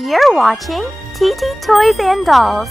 You're watching Titi Toys and Dolls.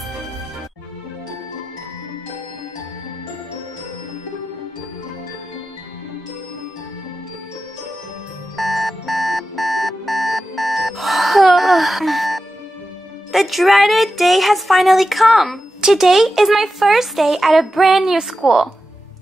the dreaded day has finally come. Today is my first day at a brand new school.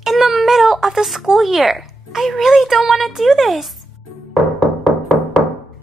In the middle of the school year. I really don't want to do this.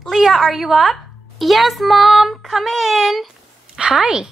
Lia, are you up? Yes, Mom. Come in. Hi.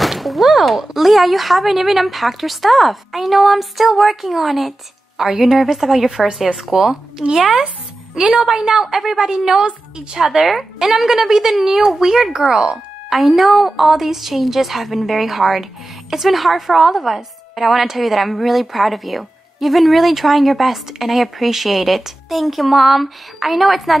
Whoa, Lia, you haven't even unpacked your stuff. I know I'm still working on it. Are you nervous about your first day of school? Yes. You know, by now everybody knows each other, and I'm gonna be the new weird girl. I know all these changes have been very hard. It's been hard for all of us, but I wanna tell you that I'm really proud of you. You've been really trying your best, and I appreciate it. Thank you, Mom. I know it's not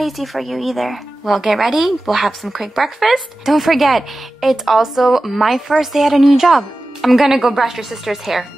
easy for you either. Well, get ready. We'll have some quick breakfast. Don't forget, it's also my first day at a new job. I'm gonna go brush your sister's hair.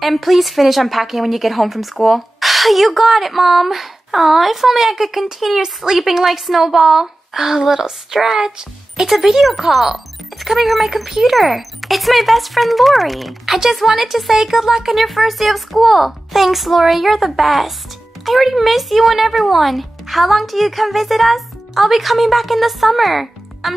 And please finish unpacking when you get home from school. you got it, Mom. Aw, if only I could continue sleeping like Snowball. A little stretch. It's a video call. It's coming from my computer. It's my best friend Lori. I just wanted to say good luck on your first day of school. Thanks, Lori. You're the best. I already miss you and everyone. How long do you come visit us? I'll be coming back in the summer. I'm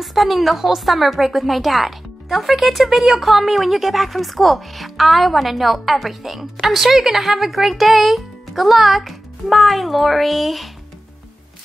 spending the whole summer break with my dad. Don't forget to video call me when you get back from school. I want to know everything. I'm sure you're going to have a great day. Good luck. Bye, Lori.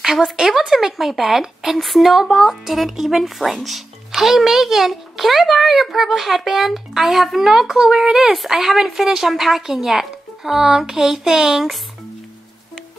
I was able to make my bed, and Snowball didn't even flinch. Hey Megan, can I borrow your purple headband? I have no clue where it is. I haven't finished unpacking yet. Okay, thanks.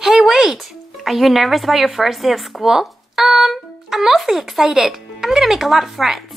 Hey, wait! Are you nervous about your first day of school? Um, I'm mostly excited. I'm gonna make a lot of friends.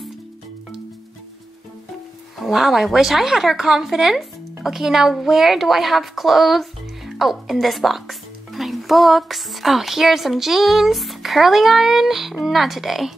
Wow, I wish I had her confidence. Okay, now where do I have clothes? Oh, in this box. My books. Oh, here's some jeans. Curling iron? Not today.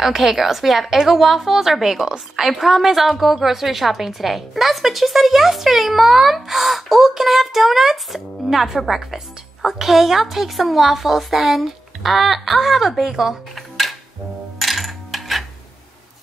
Okay, girls, we have Eggo waffles or bagels. I promise I'll go grocery shopping today. That's what you said yesterday, Mom. oh, can I have donuts? Not for breakfast. Okay, I'll take some waffles then. Uh, I'll have a bagel.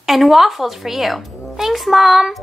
And waffles for you. Thanks, Mom.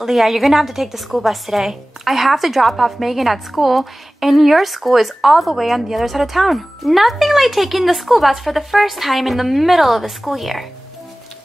Lia, you're gonna have to take the school bus today. I have to drop off Megan at school, and your school is all the way on the other side of town. Nothing like taking the school bus for the first time in the middle of the school year.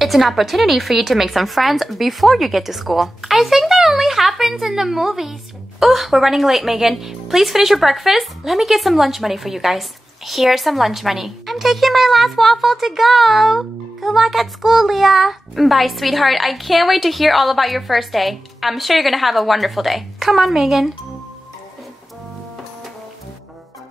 It's an opportunity for you to make some friends before you get to school. I think that only happens in the movies. Oh, we're running late, Megan. Please finish your breakfast. Let me get some lunch money for you guys. Here's some lunch money. I'm taking my last waffle to go. Good luck at school, Lia. Bye, sweetheart. I can't wait to hear all about your first day. I'm sure you're gonna have a wonderful day. Come on, Megan.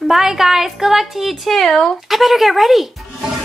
Bye, guys. Good luck to you, too. I better get ready.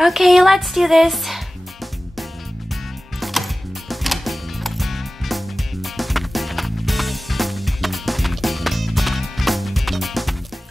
Okay, let's do this.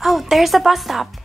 Oh, there's a bus stop.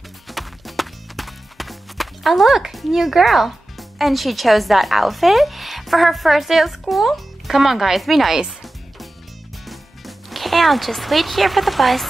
Oh look, new girl. And she chose that outfit for her first day of school? Come on guys, be nice. Okay, I'll just wait here for the bus.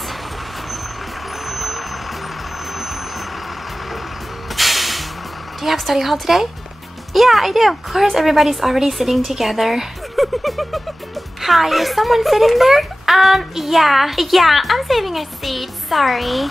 Do you have study hall today? Yeah, I do. Of course, everybody's already sitting together. Hi, is someone sitting there? Um, yeah. Yeah, I'm saving a seat. Sorry.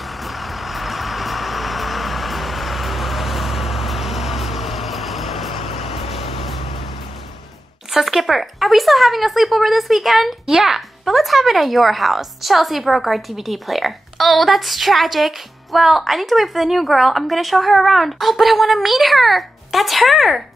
So, Skipper, are we still having a sleepover this weekend? Yeah, but let's have it at your house. Chelsea broke our DVD player. Oh, that's tragic. Well, I need to wait for the new girl. I'm gonna show her around. Oh, but I wanna meet her. That's her.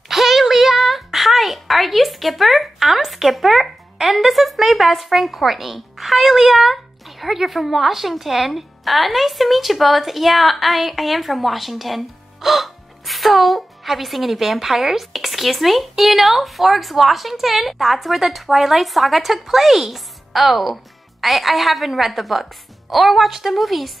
Hey, Lia. Hi, are you Skipper? I'm Skipper, and this is my best friend Courtney. Hi, Lia. I heard you're from Washington. Uh, nice to meet you both. Yeah, I, I am from Washington. so, have you seen any vampires? Excuse me? You know, Forks, Washington? That's where the Twilight Saga took place. Oh, I, I haven't read the books or watched the movies.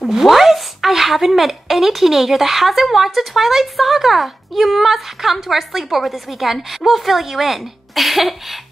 What? I haven't met any teenager that hasn't watched the Twilight Saga. You must come to our sleepover this weekend. We'll fill you in.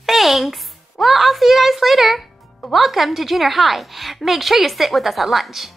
Thanks. Well, I'll see you guys later. Welcome to junior high. Make sure you sit with us at lunch.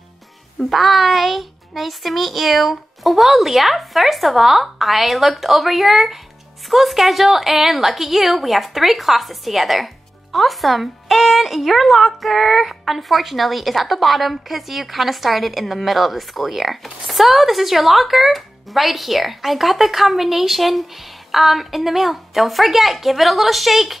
Bye. Nice to meet you. Well, Lia, first of all, I looked over your school schedule and lucky you, we have three classes together. Awesome. And your locker, unfortunately, is at the bottom because you kind of started in the middle of the school year. So this is your locker right here. I got the combination um, in the mail. Don't forget, give it a little shake.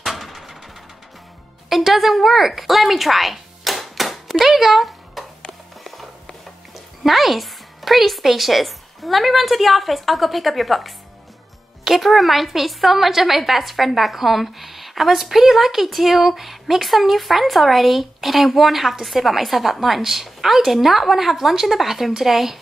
It doesn't work. Let me try. There you go. Nice. Pretty spacious. Let me run to the office. I'll go pick up your books. Skipper reminds me so much of my best friend back home. I was pretty lucky to make some new friends already, and I won't have to sit by myself at lunch. I did not want to have lunch in the bathroom today.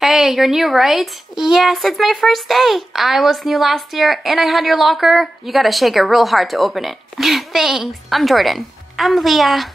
Hey, you're new, right? Yes, it's my first day. I was new last year and I had your locker. You gotta shake it real hard to open it. Thanks. I'm Jordan. I'm Lia.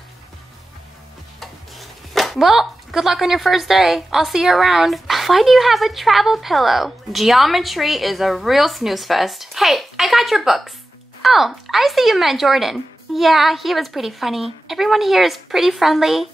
Well, good luck on your first day. I'll see you around. Why do you have a travel pillow? Geometry is a real snooze fest. Hey, I got your books. Oh, I see you met Jordan. Yeah, he was pretty funny. Everyone here is pretty friendly,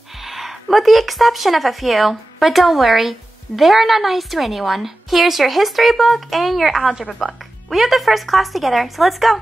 with the exception of a few. But don't worry, they're not nice to anyone. Here's your history book and your algebra book. We have the first class together, so let's go.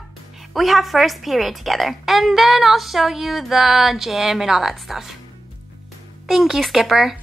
We have first period together. And then I'll show you the gym and all that stuff. Thank you, Skipper.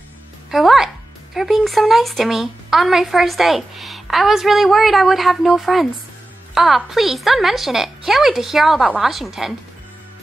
For what? For being so nice to me on my first day. I was really worried I would have no friends. Ah, oh, please don't mention it. Can't wait to hear all about Washington.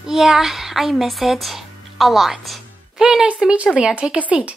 Yeah, I miss it. A lot. Very nice to meet you, Lia. Take a seat.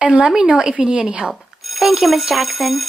And let me know if you need any help. Thank you, Miss Jackson.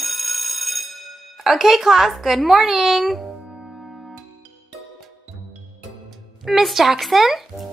Okay, class, good morning. Miss Jackson?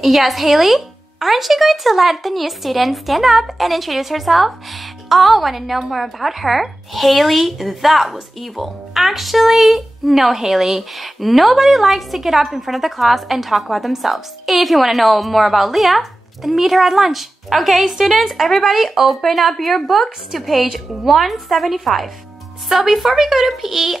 Yes, Haley? Aren't you going to let the new student stand up and introduce herself? All want to know more about her. Haley, that was evil. Actually, no, Haley. Nobody likes to get up in front of the class and talk about themselves. If you want to know more about Lia, then meet her at lunch. Okay, students, everybody open up your books to page 175. So before we go to PE,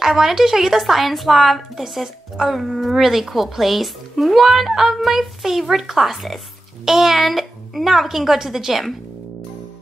I wanted to show you the science lab. This is a really cool place. One of my favorite classes. And now we can go to the gym.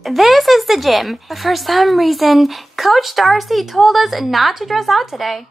This is the gym, but for some reason, Coach Darcy told us not to dress out today.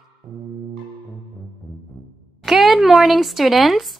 Good morning, students.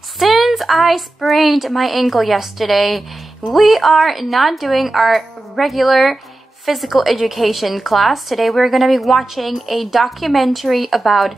Since I sprained my ankle yesterday, we are not doing our regular physical education class. Today we're going to be watching a documentary about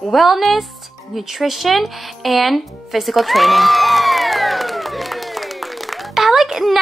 wellness, nutrition, and physical training.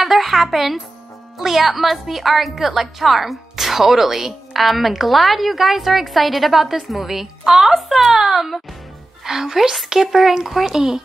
Never happens. Lia must be our good luck charm. Totally. I'm glad you guys are excited about this movie. Awesome! Where's Skipper and Courtney?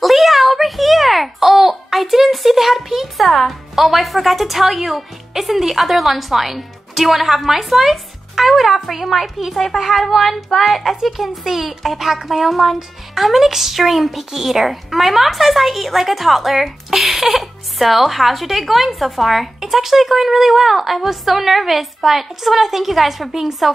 Lia, over here! Oh, I didn't see they had pizza. Oh, I forgot to tell you. It's in the other lunch line. Do you want to have my slice? I would offer you my pizza if I had one, but as you can see, I pack my own lunch. I'm an extreme picky eater. My mom says I eat like a toddler. so, how's your day going so far? It's actually going really well. I was so nervous, but I just want to thank you guys for being so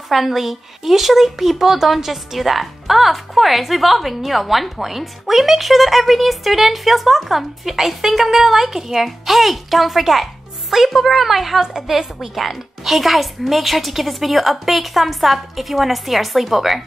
friendly. Usually people don't just do that. Oh, of course, we've all been new at one point. We make sure that every new student feels welcome. I think I'm gonna like it here. Hey, don't forget, sleepover at my house this weekend. Hey guys, make sure to give this video a big thumbs up if you want to see our sleepover.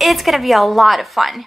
It's gonna be a lot of fun.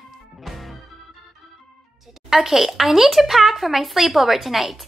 Okay, I need to pack for my sleepover tonight.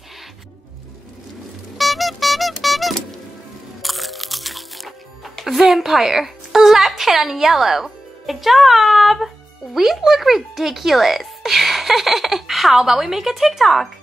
Vampire. Left hand on yellow. Good job! We look ridiculous. How about we make a TikTok?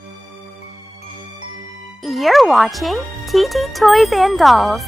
You're watching Titi Toys and Dolls.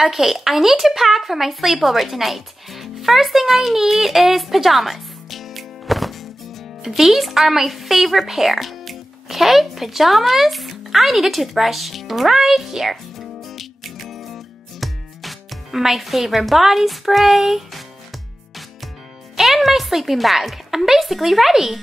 Okay, I need to pack for my sleepover tonight. First thing I need is pajamas. These are my favorite pair. Okay, pajamas. I need a toothbrush right here. My favorite body spray. And my sleeping bag. I'm basically ready.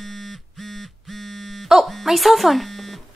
Oh, my cell phone.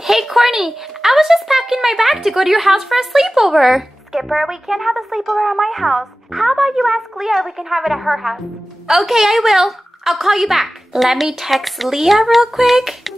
Hey, Corny, I was just packing my bag to go to your house for a sleepover. Skipper, we can't have a sleepover at my house. How about you ask Lia if we can have it at her house? Okay, I will. I'll call you back. Let me text Lia real quick.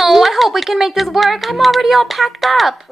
Oh, I hope we can make this work. I'm already all packed up.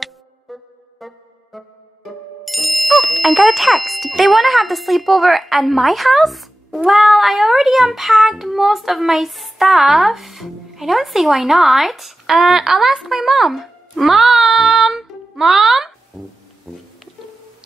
Oh, I got a text. They want to have the sleepover at my house? Well, I already unpacked most of my stuff. I don't see why not. Uh, I'll ask my mom. Mom! Mom?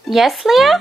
Yes, Lia?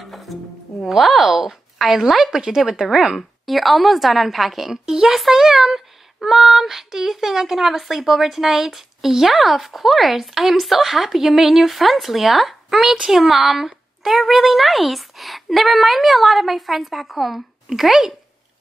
Whoa. I like what you did with the room. You're almost done unpacking. Yes, I am. Mom, do you think I can have a sleepover tonight? Yeah, of course. I am so happy you made new friends, Lia. Me too, Mom. They're really nice. They remind me a lot of my friends back home. Great.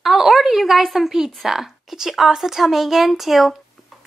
I'll order you guys some pizza. Could you also tell Megan to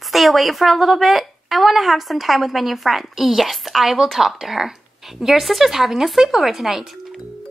stay away for a little bit? I want to have some time with my new friend. Yes, I will talk to her. Your sister's having a sleepover tonight.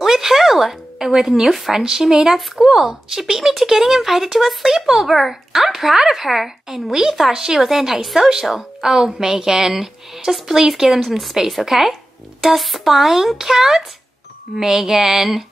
With who? With new friends she made at school. She beat me to getting invited to a sleepover. I'm proud of her. And we thought she was antisocial. Oh, Megan. Just please give them some space, okay? Does spying count? Megan.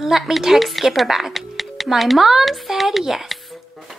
Let me text Skipper back. My mom said yes.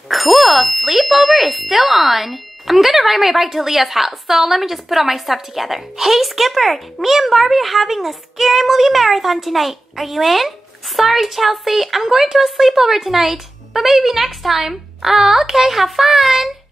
Cool, sleepover is still on. I'm gonna ride my bike to Lia's house, so let me just put all my stuff together. Hey Skipper, me and Barbie are having a scary movie marathon tonight. Are you in? Sorry, Chelsea, I'm going to a sleepover tonight, but maybe next time. Oh, okay, have fun.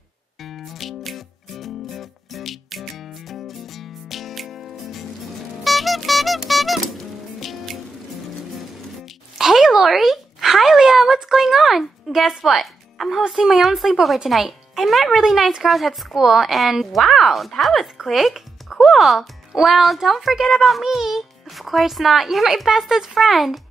Hey, Lori. Hi, Lia. What's going on? Guess what? I'm hosting my own sleepover tonight. I met really nice girls at school, and wow, that was quick. Cool. Well, don't forget about me. Of course not. You're my bestest friend.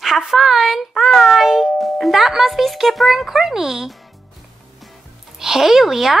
Have fun. Bye. That must be Skipper and Courtney. Hey, Lia.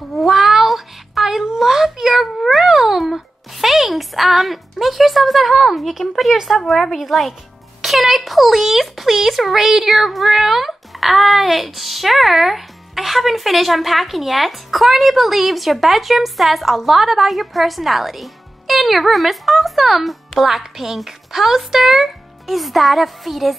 Wow, I love your room. Thanks. Um, make yourselves at home. You can put your stuff wherever you like. Can I please, please raid your room? Uh, sure. I haven't finished unpacking yet. Corny believes your bedroom says a lot about your personality. And your room is awesome. Blackpink poster. Is that a fetus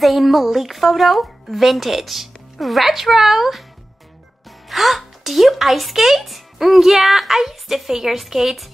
Zayn Malik photo? Vintage. Retro. Do you ice skate? Mm, Yeah, I used to figure skate.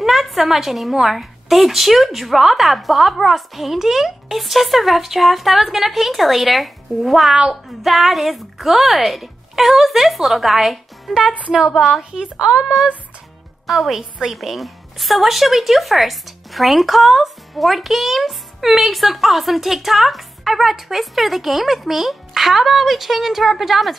Not so much anymore. Did you draw that Bob Ross painting? It's just a rough draft. I was gonna paint it later. Wow, that is good. And who's this little guy? That's Snowball. He's almost always sleeping. So what should we do first? Prank calls? Board games? Make some awesome TikToks? I brought Twister the game with me. How about we change into our pajamas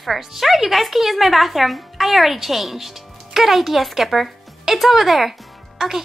first? Sure, you guys can use my bathroom. I already changed. Good idea, Skipper. It's over there. Okay.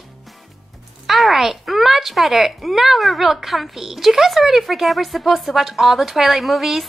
Alright, much better. Now we're real comfy. Did you guys already forget we're supposed to watch all the Twilight movies?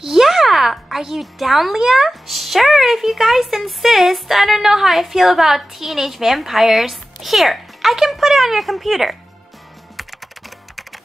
Yeah! Are you down, Lia? Sure, if you guys insist. I don't know how I feel about teenage vampires. Here, I can put it on your computer.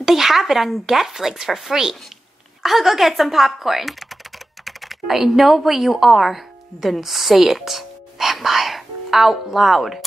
They have it on Netflix for free. I'll go get some popcorn. I know what you are. Then say it. Vampire. Out loud.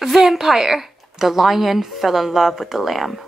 Vampire. The lion fell in love with the lamb.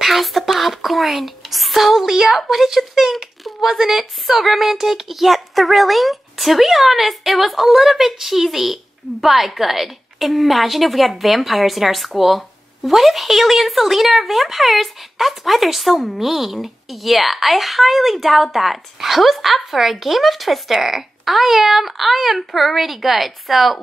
Pass the popcorn. So, Lia, what did you think? Wasn't it so romantic yet thrilling? To be honest, it was a little bit cheesy, but good. Imagine if we had vampires in our school. What if Haley and Selena are vampires? That's why they're so mean. Yeah, I highly doubt that. Who's up for a game of Twister? I am. I am pretty good, so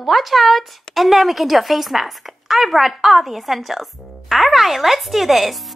watch out. And then we can do a face mask. I brought all the essentials. Alright, let's do this.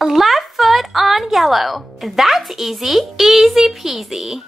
Left foot on yellow. That's easy. Easy peasy.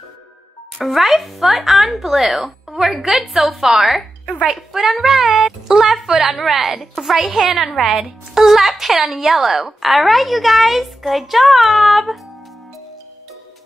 Right foot on blue. We're good so far. Right foot on red. Left foot on red. Right hand on red. Left hand on yellow. Alright, you guys. Good job.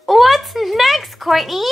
What's next, Courtney?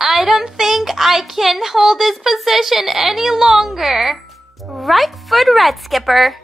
I don't think I can hold this position any longer. Right foot red, Skipper.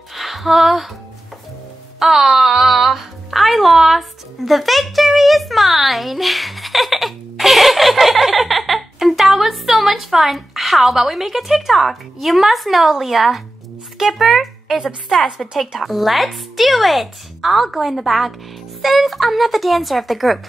Uh, Aww, I lost. The victory is mine. and that was so much fun. How about we make a TikTok? You must know, Lia. Skipper is obsessed with TikTok. Let's do it! I'll go in the back since I'm not the dancer of the group.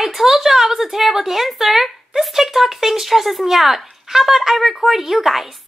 I told you I was a terrible dancer. This TikTok thing stresses me out. How about I record you guys?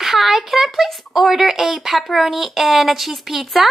Hi, can I please order a pepperoni and a cheese pizza?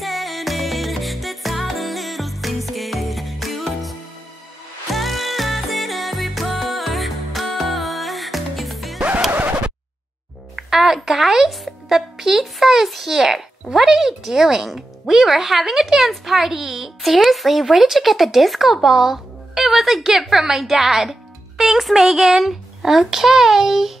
Is here. What are you doing? We were having a dance party. Seriously, where did you get the disco ball? It was a gift from my dad. Thanks, Megan. Okay.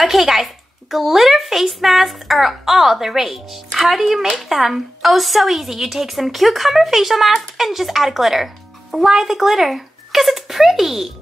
Okay, guys, glitter face masks are all the rage. How do you make them? Oh, so easy. You take some cucumber facial mask and just add glitter. Why the glitter? Because it's pretty.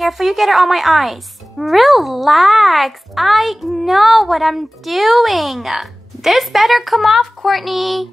Careful, you get it on my eyes. Relax. I know what I'm doing. This better come off, Courtney.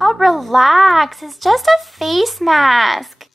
Oh, relax. It's just a face mask.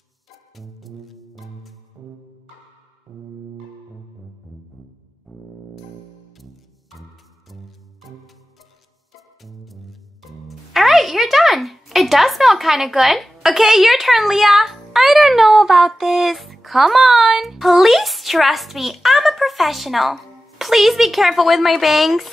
Alright, you're done. It does smell kind of good. Okay, your turn, Lia. I don't know about this. Come on. Please trust me. I'm a professional. Please be careful with my bangs.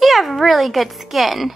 You have really good skin.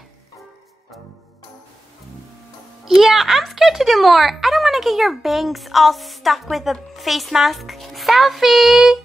Yeah, I'm scared to do more. I don't want to get your bangs all stuck with the face mask. Selfie!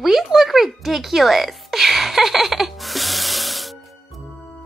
We look ridiculous.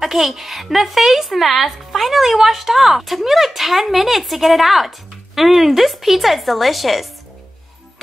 okay, the face mask finally washed off. Took me like 10 minutes to get it out. Mmm, this pizza is delicious.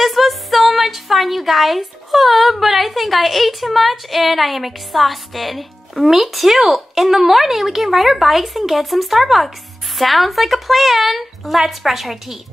This was so much fun, you guys. Oh, but I think I ate too much and I am exhausted. Me too. In the morning, we can ride our bikes and get some Starbucks. Sounds like a plan. Let's brush our teeth.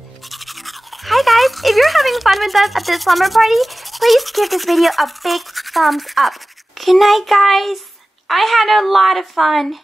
Hi guys, if you're having fun with us at this slumber party, please give this video a big thumbs up. Good night, guys. I had a lot of fun.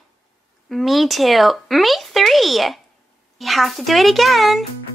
Me too. Me three. We have to do it again.